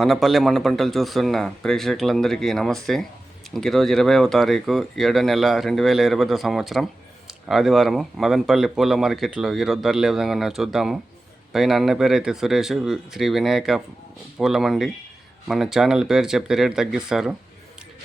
మనపల్లి మన పంటలు చూస్తున్న ప్రేక్షకులందరికీ నమస్తే. ఇంక ఈరోజు ఇరవైవ తారీఖు ఏడో నెల రెండు వేల ఇరవై సంవత్సరం. ఆదివారము మదనపల్లి పూల మార్కెట్లో ఈరోజు ధరలు ఏ విధంగా ఉన్నాయో చూద్దాము. పైన అన్న పేరు అయితే సురేష్ శ్రీ వినాయక పూల మండి మన ఛానల్ పేరు చెప్తే రేటు తగ్గిస్తారు.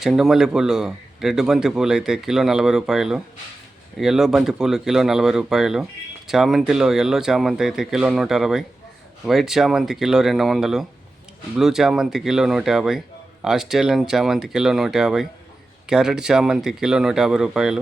చెండుమల్లి పూలు రెడ్డు బంతి పూలు అయితే కిలో నలభై రూపాయలు. ఎల్లో బంతి పూలు కిలో నలభై రూపాయలు. చామంతిలో ఎల్లో చామంతి అయితే కిలో నూట అరవై. వైట్ చామంతి కిలో రెండు వందలు. బ్లూ చామంతి కిలో నూట యాభై ఆస్ట్రేలియన్ చామంతి కిలో నూట యాభై క్యారెట్ చామంతి కిలో నూట యాభై రూపాయలు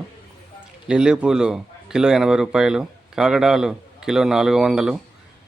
లిల్లీ పూలు కిలో ఎనభై రూపాయలు కాగడాలు కిలో నాలుగు వందలు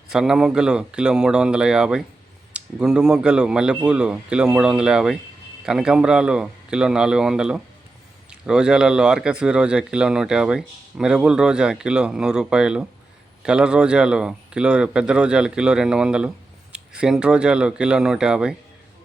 సన్న మొగ్గలు కిలో మూడు వందల యాభై గుండు మొగ్గలు మల్లెపూలు కిలో మూడు వందల యాభై కనకాంబరాలు కిలో నాలుగు వందలు రోజాలలో ఆర్కస్వి రోజా కిలో నూట యాభై మిరబుల్ రోజా కిలో నూరు రూపాయలు కలర్ రోజాలు కిలో పెద్ద రోజాలు కిలో రెండు వందలు సెంట్ రోజాలు కిలో నూట యాభై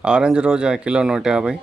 ఆరెంజ్ రోజా కిలో నూట యాభై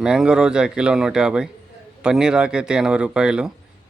మ్యాంగో రోజా కిలో నూట యాభై పన్నీర్ ఆకైతే ఎనభై రూపాయలు.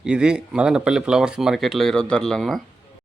ఇది మదనపల్లి ఫ్లవర్స్ మార్కెట్లో ఈరోజు ధరలన్నా